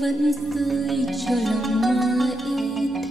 vẫn rơi cho lòng mai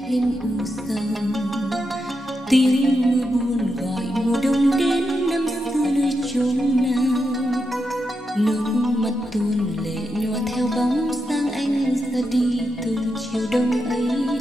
thêm u sầu. Tiếng mưa buồn gọi mùa đông đến, năm xưa nơi chốn nào. Nước mắt tuôn lệ nhòa theo bóng sang anh ra đi từ chiều đông ấy.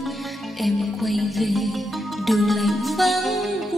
Em quay về, đường lạnh vắng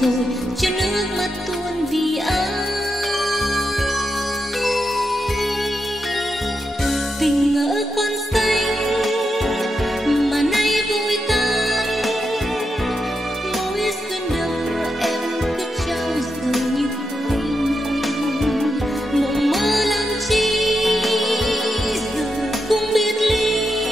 rồi cho nên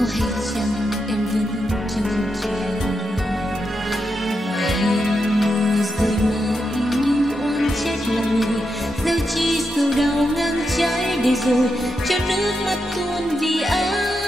có hay chăng em vẫn trông chờ em mùa rơi mãi như oan chết lòng người chi sầu đau ngang trái để rồi cho nước mắt tuôn vì anh.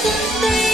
something